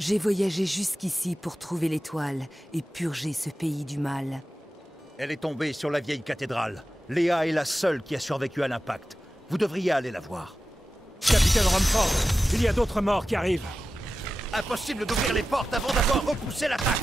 J'ai voyagé jusqu'ici pour trouver l'étoile et purger ce pays du mal. Elle est tombée sur la vieille cathédrale. Léa est la seule qui a survécu à l'impact. Vous devriez aller la voir. Capitaine Rumford, il y a d'autres morts qui arrivent. Impossible d'ouvrir les portes avant d'avoir repoussé l'attaque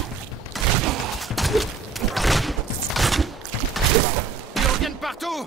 Ils en viennent partout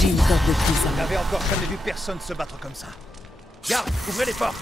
J'ai une Vous n'avez encore jamais vu personne se battre comme ça. Garde, ouvrez les portes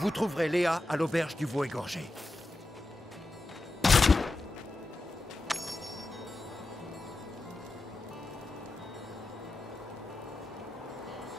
Vous trouverez Léa à l'auberge du veau égorgé.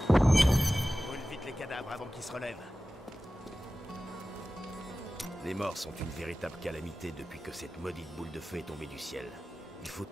Brûle vite les cadavres avant qu'ils se relèvent. Les morts sont une véritable calamité depuis que cette maudite boule de feu est tombée du ciel. Il faut...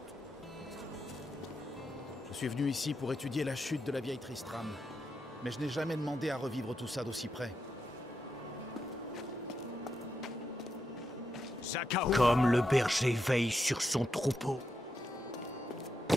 Je suis venu ici pour étudier la chute de la vieille Tristram. Mais je n'ai jamais demandé à revivre tout ça d'aussi près. Comme le berger veille sur son troupeau.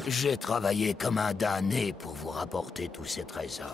J'ai travaillé comme un damné pour vous rapporter tous ces trésors.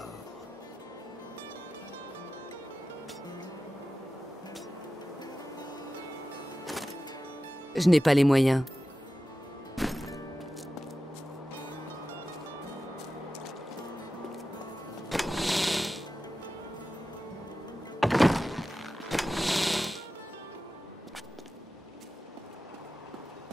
Je n'ai pas les moyens.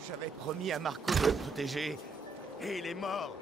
J'avais promis à Marco de le protéger. Et il est mort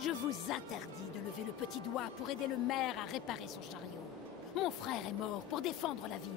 Je vous interdis de lever le petit doigt pour aider le maire à réparer son chariot. Mon frère est mort pour défendre la ville,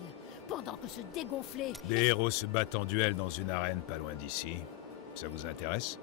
pendant que ce dégonflé... Des héros se battent en duel dans une arène pas loin d'ici. Ça vous intéresse?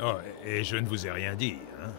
Oh, et je ne vous ai rien dit, hein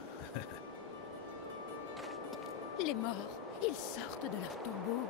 Morts, ils sortent de leur tombeau.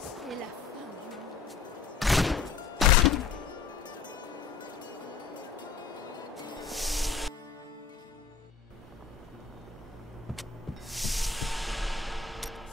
C'est la fin du monde.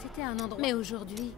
C'était un endroit... Mais aujourd'hui...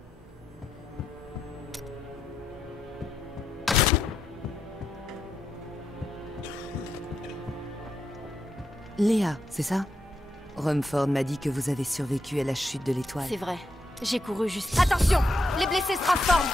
Léa, c'est ça? Rumford m'a dit que vous avez survécu à la chute de l'étoile. C'est vrai. J'ai couru juste... Attention Les blessés se transforment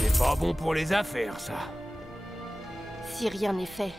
C'est pas bon pour les affaires, ça. Si rien n'est fait,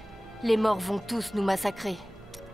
les morts vont tous nous massacrer.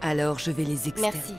Alors je vais les exterminer. Merci.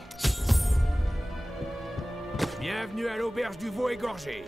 Bienvenue à l'auberge du veau égorgé.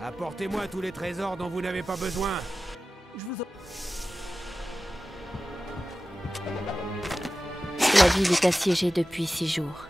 Apportez-moi tous les trésors dont vous n'avez pas besoin. Je vous... La ville est assiégée depuis six jours.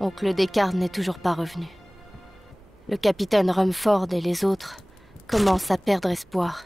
Oncle Descartes n'est toujours pas revenu. Le capitaine Rumford et les autres commencent à perdre espoir.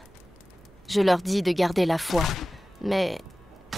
Je leur dis de garder la foi, mais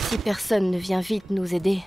si personne ne vient vite nous aider,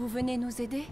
Vous venez nous aider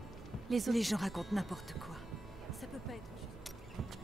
Les autres... Les gens racontent n'importe quoi. Ça peut pas être juste.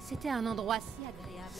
C'était un endroit si agréable.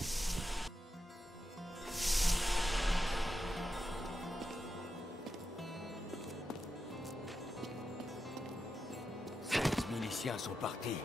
Miliciens sont partis.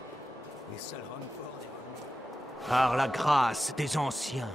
Et seul Rumford est revenu. Par la grâce des anciens,